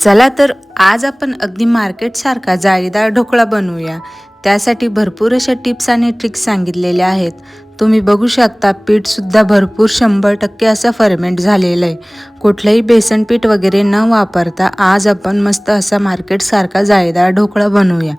चला तर आज आपण अगदी मार्केटसारखा जाळीदार ढोकळा बनवूया. त्यासाठी भरपूर अशा टिप्स आणि ट्रिक्स सांगितलेल्या आहेत. तुम्ही बघू शकता पीठसुद्धा भरपूर शंभर टक्के असं फर्मेंट झालेलं आहे. कुठलंही बेसन पीठ वगैरे न वापरता आज आपण मस्त असा मार्केटसारखा जाळीदार ढोकळा बनवूया.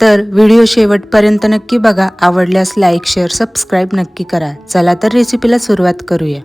तर व्हिडिओ शेवटपर्यंत नक्की बघा. आवडल्यास लाईक शेअर सबस्क्राईब नक्की करा. चला तर रेसिपीला सुरुवात करूया.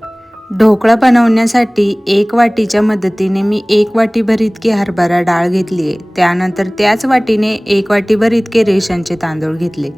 ढोकळा बनवण्यासाठी एक वाटीच्या मदतीने मी एक वाटीभर इतकी हरभरा डाळ घेतली आहे. त्यानंतर त्याच वाटीने एक वाटीभर इतके रेशनचे तांदूळ घेतले.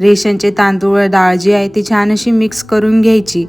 रेशनचे तांदूळ डाळ जी आहे ती छान अशी मिक्स करून घ्यायची.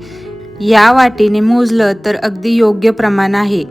या वाटीने मोजलं तर अगदी योग्य प्रमाण आहे.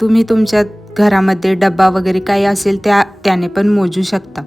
तुम्ही तुमच्या घरामध्ये डब्बा वगैरे काही असेल त्या त्याने पण मोजू शकता.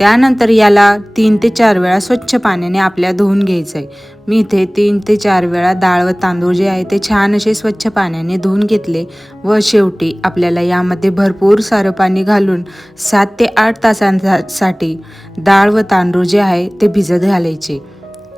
त्यानंतर याला तीन ते चार वेळा स्वच्छ पाण्याने आपल्या धुवून घ्यायचं आहे मी इथे तीन ते चार वेळा डाळ व तांदूळ जे आहे ते छान असे स्वच्छ पाण्याने धुवून घेतले व शेवटी आपल्याला यामध्ये भरपूर सारं पाणी घालून सात ते आठ तासांसाठी डाळ व तांदूळ जे आहे ते भिजत घालायचे.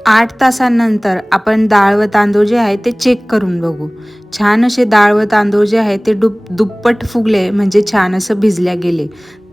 आठ तासांनंतर आपण डाळ व तांदूळ जे आहे ते चेक करून बघू. छान असे डाळ व तांदूळ जे आहे ते डुप दुप्पट फुगले म्हणजे छान असं भिजल्या गेले.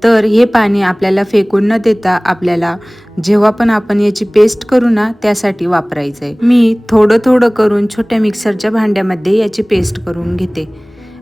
तर हे पाणी आपल्याला फेकून न देता आपल्याला जेव्हा पण आपण याची पेस्ट करू ना त्यासाठी वापरायचं आहे मी थोडं थोडं करून छोट्या मिक्सरच्या भांड्यामध्ये याची पेस्ट करून घेते.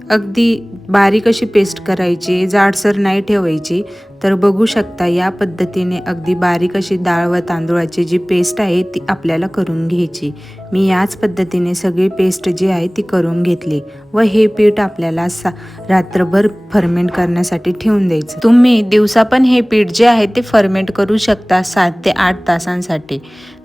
अगदी बारीक अशी पेस्ट करायची जाडसर नाही ठेवायची. तर बघू शकता या पद्धतीने अगदी बारीक अशी डाळ व तांदूळाची जी पेस्ट आहे ती आपल्याला करून घ्यायची. मी याच पद्धतीने सगळी पेस्ट जी आहे ती करून घेतली व हे पीठ आपल्याला सा रात्रभर फर्मेंट करण्यासाठी ठेवून द्यायचं. तुम्ही दिवसा पण हे पीठ जे आहे ते फर्मेंट करू शकता सात ते आठ तासांसाठी.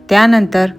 त्यानंतर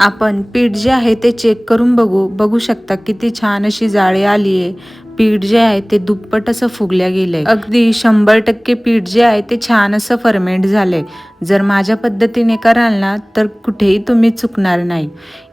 आपण पीठ जे आहे ते चेक करून बघू. बघू शकता किती छान अशी जाळी आली आहे पीठ जे आहे ते दुप्पट असं फुगल्या गेलंय. अगदी शंभर टक्के पीठ जे आहे ते छान असं फर्मेंट झालंय. जर माझ्या पद्धतीने कराल ना तर कुठेही तुम्ही चुकणार नाही.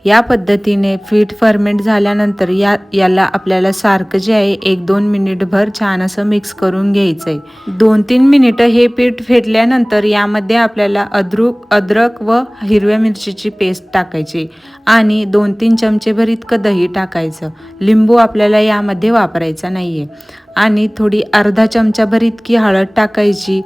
या पद्धतीने पीठ फर्मेंट झाल्यानंतर या याला आपल्याला सारखं जे आहे एक दोन मिनिटभर छान असं मिक्स करून घ्यायचं आहे दोन तीन मिनिटं हे पीठ फेटल्यानंतर यामध्ये आपल्याला अद्रुक अद्रक व हिरव्या मिरचीची पेस्ट टाकायची आणि दोन तीन चमचेभर इतकं दही टाकायचं. लिंबू आपल्याला यामध्ये वापरायचा नाही आहे आणि थोडी अर्धा चमचाभर इतकी हळद टाकायची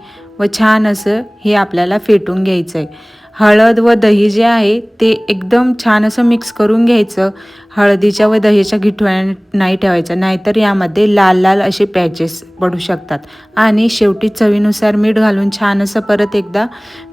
व छान असं हे आपल्याला फेटून घ्यायचं आहे हळद व दही जे आहे ते एकदम छान असं मिक्स करून घ्यायचं. हळदीच्या व दहीच्या गिठव्या नाही ठेवायचं नाहीतर यामध्ये लाल लाल असे पॅचेस पडू शकतात. आणि शेवटी चवीनुसार मीठ घालून छान असं परत एकदा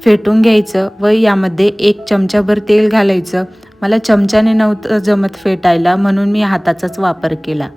फेटून घ्यायचं व यामध्ये एक चमचाभर तेल घालायचं. मला चमच्याने नव्हतं जमत फेटायला म्हणून मी हाताचाच वापर केला.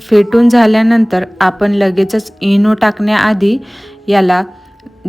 फेटून झाल्यानंतर आपण लगेचच इनो टाकण्याआधी याला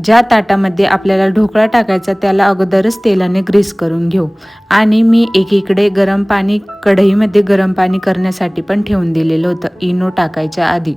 ज्या ताटामध्ये आपल्याला ढोकळा टाकायचा त्याला अगोदरच तेलाने ग्रीस करून घेऊ. आणि मी एकीकडे गरम पाणी कढईमध्ये गरम पाणी करण्यासाठी पण ठेवून दिलेलं होतं इनो टाकायच्या आधी.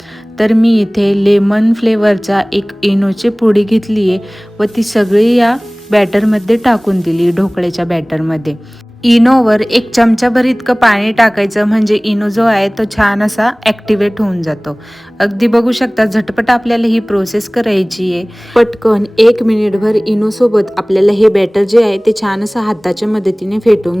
तर मी इथे लेमन फ्लेवरचा एक इनोची पुडी घेतली आहे व ती सगळी या बॅटरमध्ये टाकून दिली ढोकळ्याच्या बॅटरमध्ये. इनोवर एक चमचाभर इतकं पाणी टाकायचं म्हणजे इनो जो आहे तो छान असा ॲक्टिवेट होऊन जातो. अगदी बघू शकता झटपट आपल्याला ही प्रोसेस करायची आहे. पटकन एक मिनिटभर इनोसोबत आपल्याला हे बॅटर जे आहे ते छान असं हाताच्या मदतीने फेटून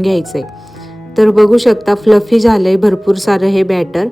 घ्यायचं आहे तर बघू शकता फ्लफी झालं आहे भरपूर सारं हे बॅटर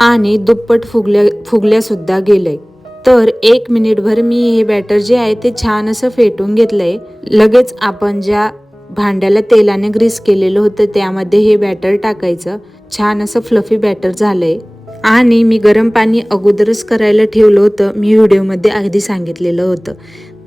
आणि दुप्पट फुगल्या फुगल्यासुद्धा गेलं आहे तर एक मिनिटभर मी हे बॅटर जे आहे ते छान असं फेटून घेतलं आहे लगेच आपण ज्या भांड्याला तेलाने ग्रीस केलेलं होतं त्यामध्ये हे बॅटर टाकायचं. छान असं फ्लफी बॅटर झालंय. आणि मी गरम पाणी अगोदरच करायला ठेवलं होतं. मी व्हिडिओमध्ये अगदी सांगितलेलं होतं.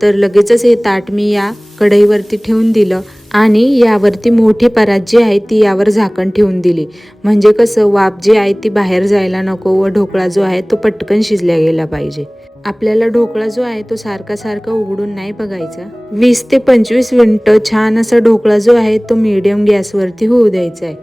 तर लगेचच हे ताट मी या कढईवरती ठेवून दिलं आणि यावरती मोठी परात जी आहे ती यावर झाकण ठेवून दिली. म्हणजे कसं वाफ जी आहे ती बाहेर जायला नको व ढोकळा जो आहे तो पटकन शिजल्या गेला पाहिजे. आपल्याला ढोकळा जो आहे तो सारखा सारखा उघडून नाही बघायचा. वीस ते पंचवीस मिनटं छान असा ढोकळा जो आहे तो मीडियम गॅसवरती होऊ द्यायचा आहे.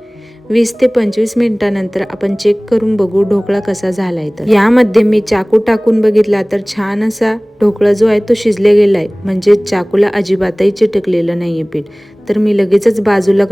वीस ते पंचवीस मिनिटानंतर आपण चेक करून बघू ढोकळा कसा झाला आहे तर. यामध्ये मी चाकू टाकून बघितला तर छान असा ढोकळा जो आहे तो शिजले गेला आहे. म्हणजे चाकूला अजिबातही चिटकलेलं नाही आहे पीठ. तर मी लगेचच बाजूला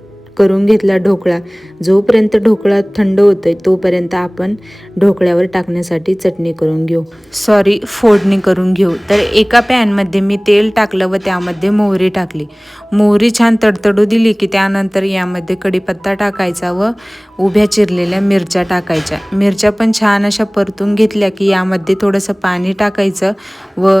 करून घेतला ढोकळा. जोपर्यंत ढोकळा थंड होतोय तोपर्यंत आपण ढोकळ्यावर टाकण्यासाठी चटणी करून घेऊ. सॉरी फोडणी करून घेऊ. तर एका पॅनमध्ये मी तेल टाकलं व त्यामध्ये मोहरी टाकली. मोहरी छान तडतडू दिली की त्यानंतर यामध्ये कढीपत्ता टाकायचा व उभ्या चिरलेल्या मिरच्या टाकायच्या. मिरच्या पण छान अशा परतून घेतल्या की यामध्ये थोडंसं पाणी टाकायचं व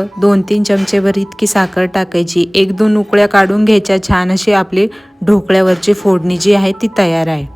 दोन तीन चमचेभर इतकी साखर टाकायची. एक दोन उकळ्या काढून घ्यायच्या छान अशी आपली ढोकळ्यावरची फोडणी जी आहे ती तयार आहे.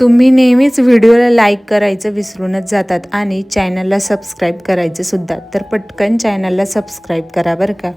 तुम्ही नेहमीच व्हिडिओला लाईक करायचं विसरूनच जातात आणि चॅनलला सबस्क्राईब करायचं सुद्धा. तर पटकन चॅनलला सबस्क्राईब करा बरं का.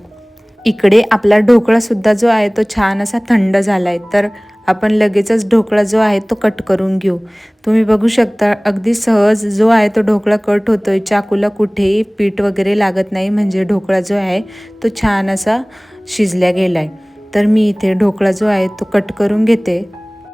इकडे आपला ढोकळासुद्धा जो आहे तो छान असा थंड झाला आहे तर आपण लगेचच ढोकळा जो आहे तो कट करून घेऊ. तुम्ही बघू शकता अगदी सहज जो आहे तो ढोकळा कट होतो आहे चाकूला कुठेही पीठ वगैरे लागत नाही म्हणजे ढोकळा जो आहे तो छान असा शिजल्या गेला आहे तर मी इथे ढोकळा जो आहे तो कट करून घेते.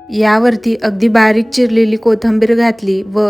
यावरती अगदी बारीक चिरलेली कोथिंबीर घातली व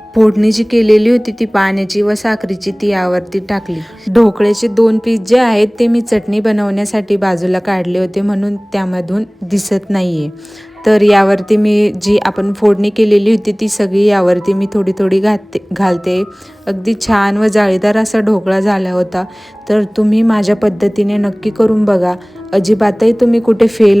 फोडणी जी केलेली होती ती पाण्याची व साखरेची ती यावरती टाकली. ढोकळ्याचे दोन पीस जे आहेत ते मी चटणी बनवण्यासाठी बाजूला काढले होते म्हणून त्यामधून दिसत नाही आहे तर यावरती मी जी आपण फोडणी केलेली होती ती सगळी यावरती मी थोडी थोडी घातते घालते. अगदी छान व जाळीदार असा ढोकळा झाला होता. तर तुम्ही माझ्या पद्धतीने नक्की करून बघा. अजिबातही तुम्ही कुठे फेल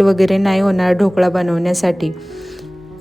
वगैरे नाही होणार ढोकळा बनवण्यासाठी.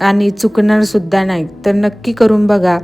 आणि चुकणारसुद्धा नाही. तर नक्की करून बघा.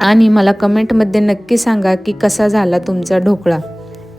आणि मला कमेंटमध्ये नक्की सांगा की कसा झाला तुमचा ढोकळा.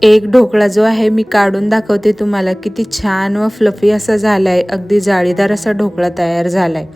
एक ढोकळा जो आहे मी काढून दाखवते तुम्हाला किती छान व फ्लफी असा झाला आहे अगदी जाळीदार असा ढोकळा तयार झाला आहे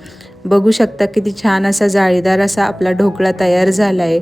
बघू शकता किती छान असा जाळीदार असा आपला ढोकळा तयार झाला आहे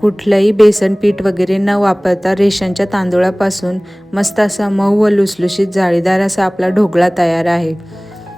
कुठलंही बेसन पीठ वगैरे न वापरता रेशनच्या तांदूळापासून मस्त असा मऊ व लुसलुशीत जाळीदार असा आपला ढोकळा तयार आहे.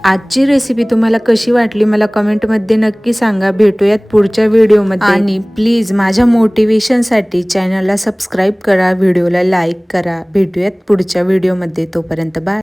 आजची रेसिपी तुम्हाला कशी वाटली मला कमेंटमध्ये नक्की सांगा. भेटूयात पुढच्या व्हिडिओमध्ये. आणि प्लीज माझ्या मोटिवेशनसाठी चॅनलला सबस्क्राईब करा व्हिडिओला लाईक करा. भेटूयात पुढच्या व्हिडिओमध्ये. तोपर्यंत बाय